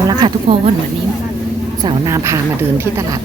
เอาละค่ะทุกคนวันนี้สาวนาพามาเดินที่ตลาด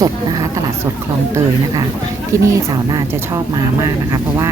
สดนะคะ ตลาดสดคลองเตยนะคะ ที่นี่สาวนาจะชอบมามากนะคะ เพราะว่า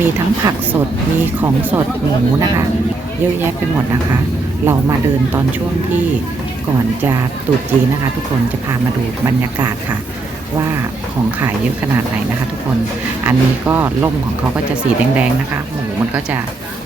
มีทั้งผักสดมีของสดหมูนะคะ เยอะแยะไปหมดนะคะ เรามาเดินตอนช่วงที่ก่อนจะตรุษจีนะคะ ทุกคนจะพามาดูบรรยากาศค่ะ ว่าของขายเยอะขนาดไหนนะคะ ทุกคนอันนี้ก็ล่มของเขาก็จะสีแดงๆนะคะ หมูมันก็จะ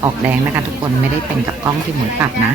ออกแดงนะคะ ทุกคนไม่ได้เป็นกับกล้องที่หมุนปรับนะ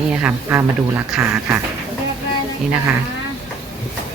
นี่นะคะพามาดูราคาค่ะ นี่นะคะ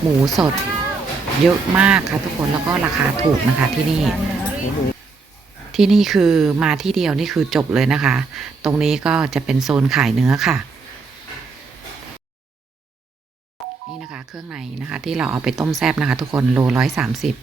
หมูสดเยอะมากค่ะทุกคนแล้วก็ราคาถูกนะคะที่นี่ ที่นี่คือมาที่เดียวนี่คือจบเลยนะคะ ตรงนี้ก็จะเป็นโซนขายเนื้อค่ะ นี่นะคะ เครื่องในนะคะ ที่เราเอาไปต้มแซบนะคะ ทุกคนโลร้อยสามสิบ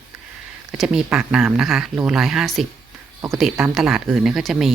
ก็จะมีปากน้ำนะคะ โลร้อยห้าสิบปกติตามตลาดอื่นเนี่ยก็จะมี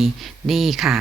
นี่ค่ะ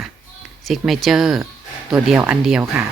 ซิกเมเจอร์ ตัวเดียวอันเดียวค่ะ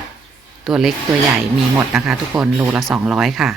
ตัวเล็กตัวใหญ่มีหมดนะคะ ทุกคนโลละสองร้อยค่ะ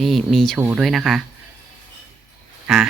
นี่มีโชว์ด้วยนะคะอะ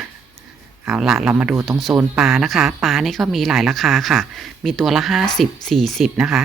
เอาละเรามาดูตรงโซนปลานะคะปลานี่ก็มีหลายราคาค่ะ มีตัวละห้าสิบสี่สิบนะคะ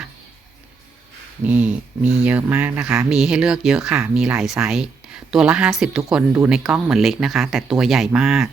นี่มีเยอะมากนะคะ มีให้เลือกเยอะค่ะ มีหลายไซส์ตัวละห้าสิบทุกคนดูในกล้องเหมือนเล็กนะคะ แต่ตัวใหญ่มาก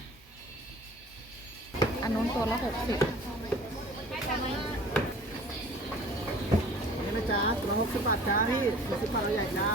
อันนู้นตัวละหกสิบ นี่นะจ๊ะตัว ละหกสิบบาทจ้าพี่สี่สิบบาทเราใหญ่จ้า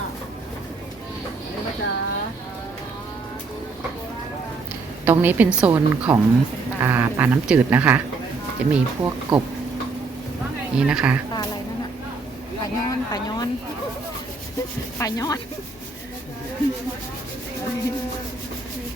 นี่นะจ๊ะตรงนี้เป็นโซนของอาปลาน้ำจืดนะคะ จะมีพวกกบนี่นะคะปลาอะไรนั่นอะปลาย้อนปลาย้อนปลาย้อน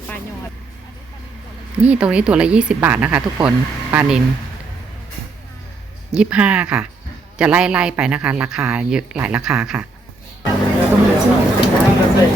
ปลาย้อน นี่ตรงนี้ตัวละยี่สิบาทนะคะ ทุกคนปลานินยี่ห้าค่ะ จะไล่ไล่ไปนะคะ ราคาเยอะหลายราคาค่ะ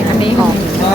อันนี้ของ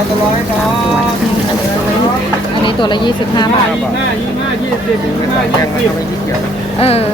ตัวร้อยครัสามตัวบนะอันนี้ตัวละยี่สิบห้าบาทยี่ห้ายี่ห้ายี่สิบยี่ห้ายี่สิบไม่ขี้เออ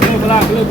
เลิกละเลิก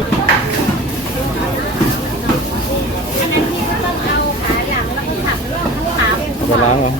จะล้างเหรอ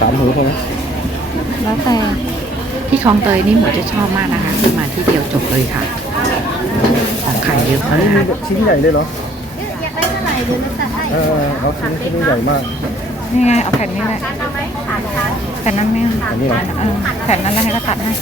สามหูพอไหมแล้วแต่ ที่คลองเตยนี่หมูจะชอบมากนะคะคือมาที่เดียวจบเลยค่ะ ของขายเยอะอันมานี้มีกชิ้นใหญ่เลยเหรออยากได้เท่าไหร่เดี๋ยวมันตัดให้เออเอาชิ้นชิ้นใหญ่มาก นี่ไงเอาแผ่นนี้แหละเอาไหมผ่านค่ะแผ่นนั้นไม่เอาอันนี้เหรอ เออแผ่นนั้นแล้วให้ก็ตัดให้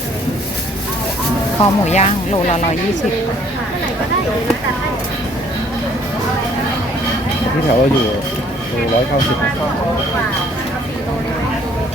คอหมูย่างโลละร้อยยี่สิบเท่าไหร่ก็ได้เดี๋ยวมันตัดให้ที่แถวเราอยู่ร้อยเก้าสิบ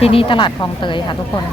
ที่นี่ตลาดคลองเตยค่ะทุกคน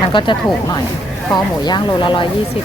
มันก็จะถูกหน่อย คอหมูย่างโลละร้อยยี่สิบ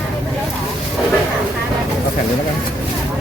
เอาแผ่นนี้แล้วกัน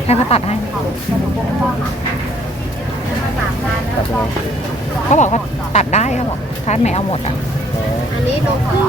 ให้เขาตัดให้ ตัดยังไงเขาบอกว่าตัดได้เขาบอกถ้าไม่เอาหมดอะ อ๋ออันนี้โลครึ่ง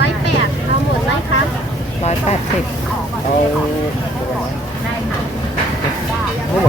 ร้อยแปดเอาหมดไหมคะร้อยแปดสิบ เอา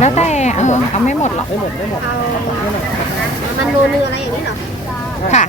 แล้วแต่เออเอาไม่หมดหรอก ไม่หมดไม่หมดเอา มันโลนึงอะไรอย่างนี้เหรอค่ะ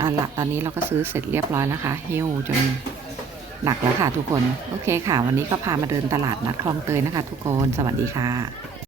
อะละตอนนี้เราก็ซื้อเสร็จเรียบร้อยแล้วค่ะหิ้วจนหนักแล้วค่ะทุกคน โอเคค่ะ วันนี้ก็พามาเดินตลาดนัดคลองเตยนะคะ ทุกคน สวัสดีค่ะ